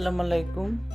আসসালামু আলাইকুম।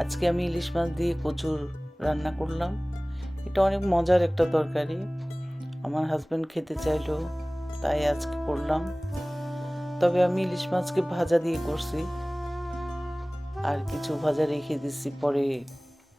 আজকে আমি ইলিশ মাছ দিয়ে কচুর রান্না করলাম। এটা অনেক মজার একটা তরকারি। আমার হাজব্যান্ড খেতে চাইলো, তাই আজকে করলাম। তবে আমি ইলিশ মাছকে ভাজা দিয়ে করছি। আর কিছু ভাজা রেখে দিচ্ছি পরে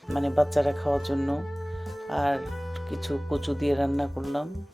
মানে বাচ্চারা খাওয়ার জন্য। আর কিছু কচু দিয়ে রান্না করলাম।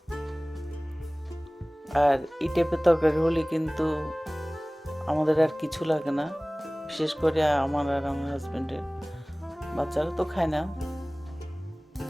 আর এই টাইপের তরকারি হলে কিন্তু আমাদের আর কিছু লাগে না। বিশেষ করে আমার আর আমার হাজব্যান্ডের বাচ্চারা তো খায় না।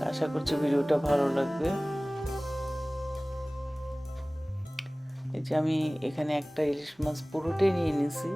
আশা করছি ভিডিওটা ভালো লাগবে। এই যে আমি এখানে একটা ইলিশ মাছ পুরোটাই নিয়ে নিয়েছি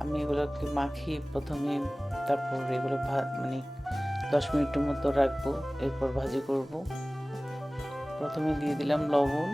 আমি এগুলোকে মাখি প্রথমে তারপর এগুলো মানে দশ মিনিটের মতো রাখব, এরপর ভাজি করব। প্রথমে দিয়ে দিলাম লবণ,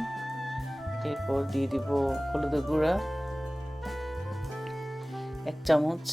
এরপর দিয়ে দিব হলুদের গুঁড়া। এক চামচ।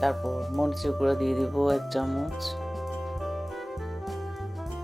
তারপর মরিচের গুঁড়া দিয়ে দিব এক চামচ।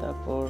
তারপর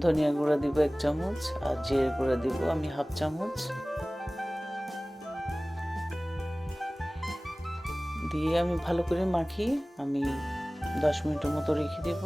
ধনিয়া গুঁড়া দিব এক চামচ আর জিরে গুঁড়া দিব আমি হাফ চামচ। দিয়ে আমি ভালো করে মাখি আমি দশ মিনিটের মতো রেখে দেব।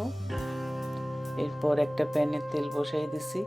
এরপর একটা প্যানে তেল বসাই দিছি।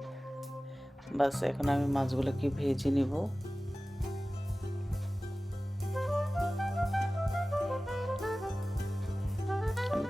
বাস, এখন আমি মাছগুলোকে ভেজে নিব।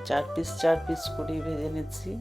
চার পিস চার পিস করে ভেজে নিচ্ছি।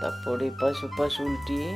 তারপরে পাশ পাশ উল্টিয়ে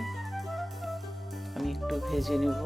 আমি একটু ভেজে নেব।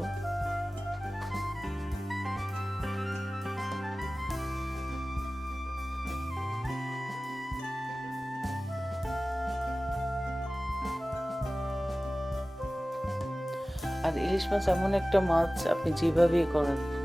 আর ইলিশ মাছ এমন একটা মাছ আপনি যেভাবেই করেন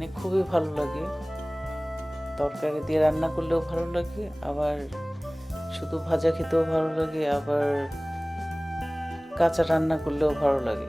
মানে খুবই ভালো লাগে। তরকারি দিয়ে রান্না করলেও ভালো লাগে, আবার শুধু ভাজা খেতেও ভালো লাগে, আবার কাঁচা রান্না করলেও ভালো লাগে।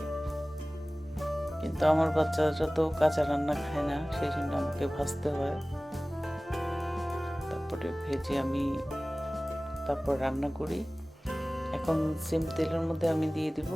কিন্তু আমার বাচ্চারা তো কাঁচা রান্না খায় না, সেই জন্য আমাকে ভাজতে হয়। তারপরে ভেজে আমি তারপর রান্না করি। এখন সিম তেলের মধ্যে আমি দিয়ে দিব।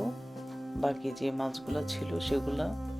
বাকি যে মাছগুলো ছিল সেগুলা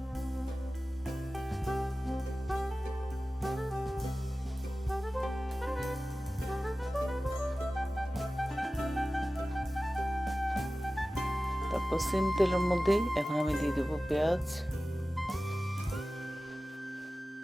তারপর সিম তেলের মধ্যেই এখন আমি দিয়ে দেবো পেঁয়াজ।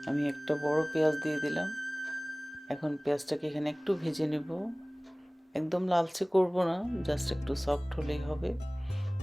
আমি একটা বড় পেঁয়াজ দিয়ে দিলাম। এখন পেঁয়াজটাকে এখানে একটু ভেজে নেব। একদম লালচে করব না, জাস্ট একটু সফট হলেই হবে।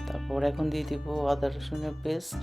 তারপর এখন দিয়ে দিব আদা রসুনের পেস্ট,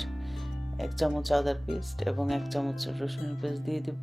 এক চামচ আদার পেস্ট এবং এক চামচ রসুনের পেস্ট দিয়ে দিব।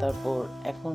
তারপর এখন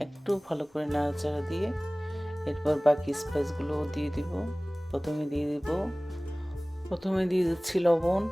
একটু ভালো করে নাড়াচাড়া দিয়ে এরপর বাকি স্পাইসগুলো দিয়ে দিব। প্রথমে দিয়ে দিব, প্রথমে দিয়ে দিচ্ছি লবণ।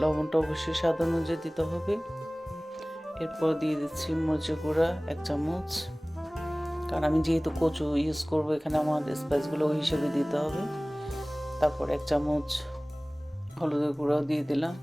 লবণটা অবশ্যই স্বাদ অনুযায়ী দিতে হবে। এরপর দিয়ে দিচ্ছি মরিচের গুঁড়া, এক চামচ। কারণ আমি যেহেতু কচু ইউজ করব, এখানে আমার স্পাইসগুলো ওই হিসেবে দিতে হবে। তারপর এক চামচ হলুদের গুঁড়াও দিয়ে দিলাম।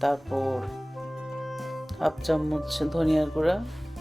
তারপর হাফ চামচ ধনিয়ার গুঁড়া,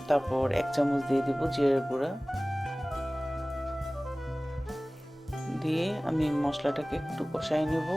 তারপর এক চামচ দিয়ে দিব জিরের গুঁড়া। দিয়ে আমি মশলাটাকে একটু কষাই নেব।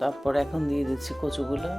তারপর এখন দিয়ে দিচ্ছি কচুগুলো।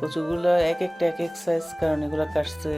কচুগুলো এক একটা, এক এক সাইজ কারণ এগুলো কাটছে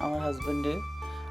আমার হাজব্যান্ডে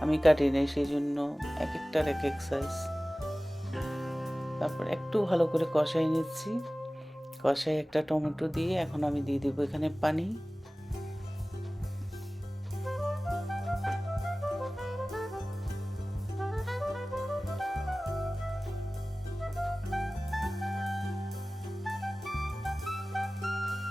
আমি কাটি নাই সেই জন্য এক একটার এক এক সাইজ তারপর একটু ভালো করে কষাই নিচ্ছি। কষাই একটা টমেটো দিয়ে এখন আমি দিয়ে দেবো এখানে পানি।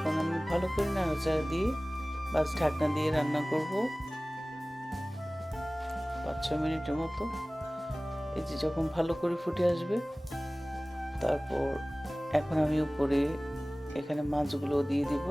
এখন আমি ভালো করে নাড়াচাড়া দিয়ে বাস ঢাকনা দিয়ে রান্না করব। পাঁচ ছ মিনিটের মতো। এই যে যখন ভালো করে ফুটে আসবে, তারপর এখন আমি উপরে এখানে মাছগুলো দিয়ে দিব।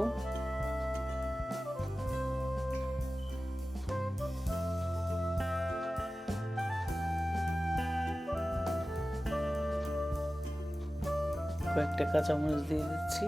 কয়েকটা কাঁচামরিচ দিয়ে দিচ্ছি।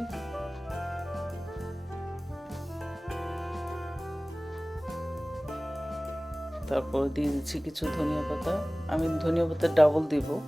তারপর দিয়ে দিচ্ছি কিছু ধনিয়া পাতা। আমি ধনিয়া পাতা ডাবল দিব।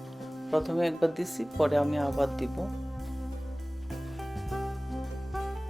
প্রথমে একবার দিছি, পরে আমি আবার দিব।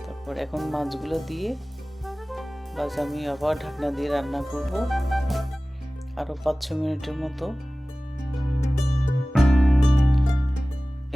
তারপর এখন মাছগুলো দিয়ে বাস আমি আবার ঢাকনা দিয়ে রান্না করব। আরও পাঁচ ছ মিনিটের মতো।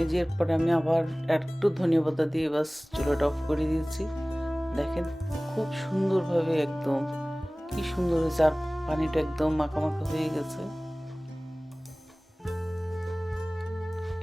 এই যে এরপরে আমি আবার একটু ধনিয়া পাতা দিয়ে বাস চুলাটা অফ করে দিয়েছি। দেখেন, খুব সুন্দরভাবে একদম, কি সুন্দর হয়েছে। আর পানিটা একদম মাখা মাখা হয়ে গেছে।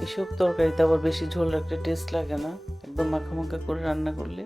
এসব তরকারিতে আবার বেশি ঝোল রাখলে টেস্ট লাগে না। একদম মাখা মাখা করে রান্না করলে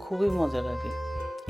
খুবই মজা লাগে।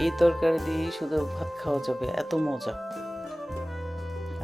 এই তরকারি দিয়ে শুধু ভাত খাওয়া যাবে, এত মজা।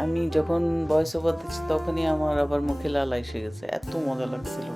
আমি যখন বয়স ওভার দিচ্ছি তখনই আমার আবার মুখে লাল এসে গেছে, এত মজা লাগছিল।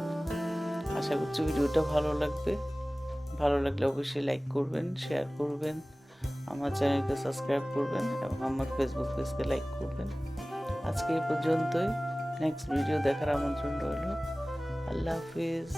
আশা করছি ভিডিওটা ভালো লাগবে। ভালো লাগলে অবশ্যই লাইক করবেন শেয়ার করবেন। আমার চ্যানেলকে সাবস্ক্রাইব করবেন এবং আমার ফেসবুক পেজকে লাইক করবেন। আজকে এই পর্যন্তই। নেক্সট ভিডিও দেখার আমন্ত্রণ রইল। আল্লাহ হাফিজ।